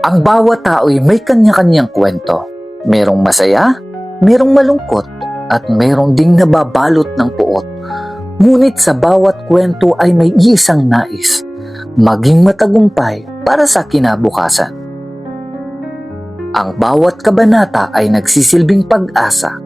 Ang bawat tao ay may kanya-kanyang kwento. Merong masaya, merong malungkot, at merong ding nababalot ng puot. Ngunit sa bawat kwento ay may isang nais, maging matagumpay para sa kinabukasan. Ang bawat kabanata ay nagsisilbing pag-asa,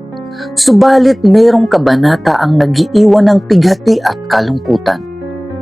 subalit merong kabanata ang nagiiwan ng pighati at kalungkutan.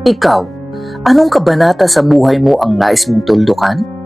Ikaw, anong kabanata sa buhay mo ang nais mong tuldukan?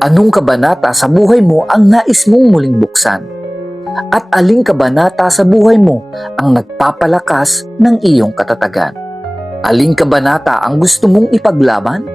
Anong kabanata sa buhay mo ang nais mong muling buksan? At aling kabanata sa buhay mo ang nagpapalakas ng iyong katatagan? Aling kabanata ang gusto mong ipaglaban?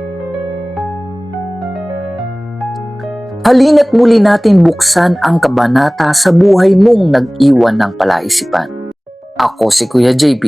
Halina't muli natin buksan ang kabanata sa buhay mong nag-iwan ng palaisipan. Ako si Kuya JB,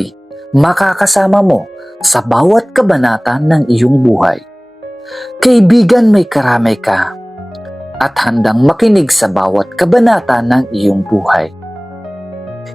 makakasama mo sa bawat kabanata ng iyong buhay. Kaibigan may karamay ka at handang makinig sa bawat kabanata ng iyong buhay.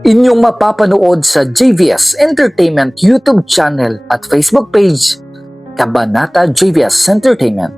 Inyong mapapanood sa JVS Entertainment YouTube channel at Facebook page, Kabanata JVS Entertainment.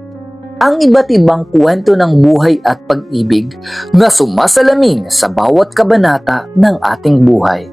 Ang iba't ibang kwento ng buhay at pag-ibig na sumasalamin sa bawat kabanata ng ating buhay.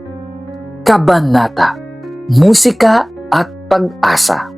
Kabanata, musika at pag-asa.